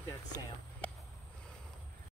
at that, Sam.